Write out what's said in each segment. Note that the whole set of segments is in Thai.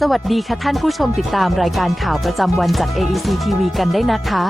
สวัสดีค่ะท่านผู้ชมติดตามรายการข่าวประจำวันจาก AEC TV กันได้นะคะ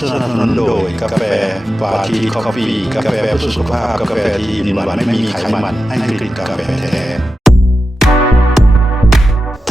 สนับสนุนโดยกาแฟฟาทีคอฟฟี่กาแฟเพื่อสุขภาพ กาแฟที่มีหวานไม่มีไขมันให้กลิ่นกาแฟแท้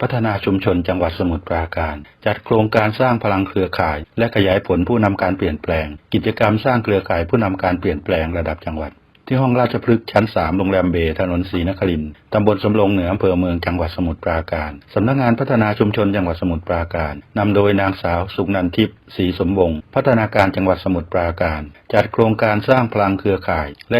พัฒนาชุมชนจังหวัดสมุทรปราการ จัดโครงการสร้างพลังเครือข่าย และขยายผลผู้นำการเปลี่ยนแปลง กิจกรรมสร้างเครือข่ายผู้นำการเปลี่ยนแปลงระดับจังหวัด ที่ห้องราชพฤกษ์ชั้น 3 โรงแรมเบย์ถนนศรีนครินทร์ตำบลสำโรงเหนืออำเภอเมืองจังหวัดสมุทรปราการสำนักงานพัฒนาชุมชนจังหวัดสมุทรปราการนำโดยนางสาวสุนันทิพย์ศรีสมวงศ์พัฒนาการจังหวัดสมุทรปราการ จัดโครงการสร้างพลังเครือข่าย และ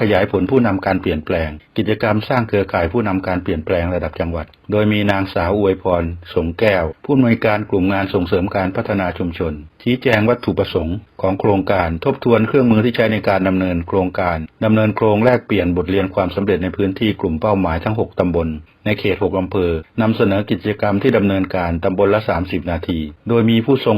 ขยายผลผู้นำการเปลี่ยนแปลง กิจกรรมสร้างเครือข่ายผู้นำการเปลี่ยนแปลงระดับจังหวัดโดยมีนางสาวอวยพร สงแก้ว ผู้อำนวยการกลุ่มงานส่งเสริมการพัฒนาชุมชน ชี้แจงวัตถุประสงค์ของโครงการทบทวนเครื่องมือที่ใช้ในการดำเนินโครงการดำเนินโครงแลกเปลี่ยนบทเรียนความสำเร็จในพื้นที่กลุ่มเป้าหมายทั้ง 6ตำบล ในเขต 6 อำเภอนำเสนอกิจกรรมที่ดำเนินการตำบลละ 30 นาที โดยมีผู้ทรง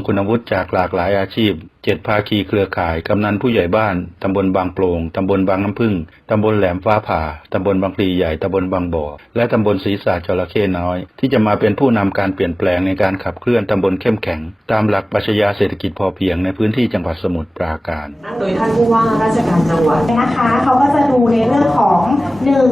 คุณวุฒิจากหลากหลายอาชีพเจ็ดภาคีเครือข่าย กำนันผู้ใหญ่บ้าน ตำบลบางโปร่งตำบลบางน้ำพึ่ง ตำบลแหลมฟ้าผ่า ตำบลบางพลีใหญ่ ตำบลบางบ่อ และตำบลศรีสาจระเข้น้อย ที่จะมาเป็นผู้นำการเปลี่ยนแปลงในการขับเคลื่อนตำบลเข้มแข็ง ตามหลักปรัชญาเศรษฐกิจพอเพียงในพื้นที่จังหวัดสมุทรปราการ โดยท่านผู้ว่าราชการจังหวัดนะคะ เขาก็จะดูในเรื่องของหนึ่ง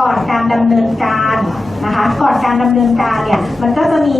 ก่อนการดำเนินการนะคะ ก่อนการดำเนินการเนี่ยมันก็จะมี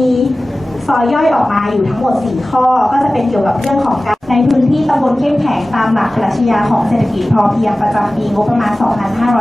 ซอยย่อยออกมาอยู่ทั้งหมด 4 ข้อ ก็จะเป็นเกี่ยวกับเรื่องของการในพื้นที่ตำบลเข้มแข็งตามหลักปรัชญาของเศรษฐกิจพอเพียงประจำปีงบประมาณ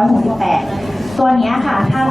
2568 ตัวนี้ค่ะท่าน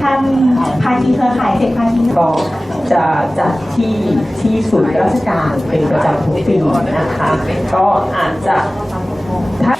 ท่านภาคีเครือข่ายเจ็ดภาคีก็จะจัดที่ที่ศูนย์ราชการเป็นประจำทุกปีนะคะ ก็อาจจะถ้าค่ะ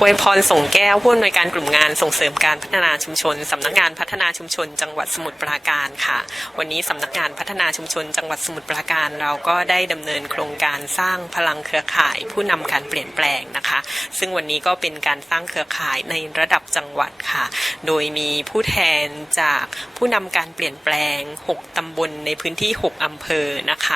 อวยพรส่งแก้วผู้อำนวยการกลุ่มงานส่งเสริมการพัฒนาชุมชนสำนักงานพัฒนาชุมชน จังหวัดสมุทรปราการค่ะ วันนี้สำนักงานพัฒนาชุมชน จังหวัดสมุทรปราการ เราก็ได้ดำเนินโครงการสร้างพลังเครือข่าย ผู้นำการเปลี่ยนแปลงนะคะ ซึ่งวันนี้ก็เป็นการสร้างเครือข่ายในระดับจังหวัดค่ะ โดยมีผู้แทนจากผู้นำการเปลี่ยนแปลง 6ตำบลในพื้นที่ 6อำเภอนะค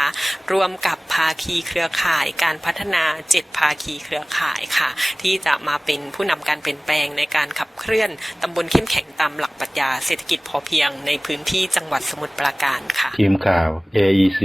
ะ รวมกับภาคีเครือข่าย การพัฒนา 7 ภาคีเครือข่ายค่ะ ที่จะมาเป็นผู้นำการเปลี่ยนแปลงในการขับเคลื่อนตำบลเข้มแข็งตามหลักปรัชญาเศรษฐกิจพอเพียงในพื้นที่จังหวัดสมุทรปราการค่ะ ทีมข่าว AEC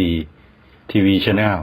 TV Channel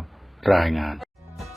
รายงาน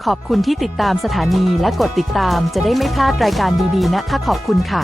ขอบคุณที่ติดตามสถานีและกดติดตามจะได้ไม่พลาดรายการดีๆนะคะขอบคุณค่ะ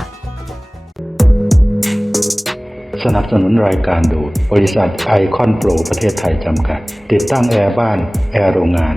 สนับสนุนรายการโดยบริษัทไอคอนโปรประเทศไทยจำกัด ติดตั้งแอร์บ้าน แอร์โรงงาน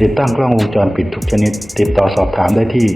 ติดตั้งกล้องวงจรปิดทุกชนิด ติดต่อสอบถามได้ที่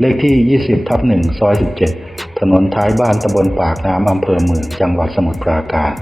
เลขที่ 20 ทับ1ซอย 17 ถนนท้ายบ้านตำบลปากน้ำอำเภอเมือง จังหวัดสมุทรปราการ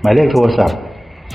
หมายเลขโทรศัพท์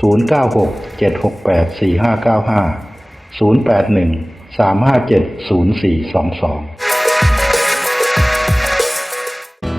096 768 4595 081 357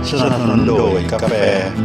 0422 สนับสนุนโดยกาแฟ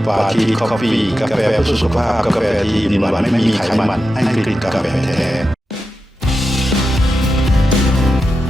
ฟาทีคอฟฟี่ กาแฟเพื่อสุขภาพ กาแฟที่มีหวานไม่มีไขมันให้กลิ่นกาแฟแท้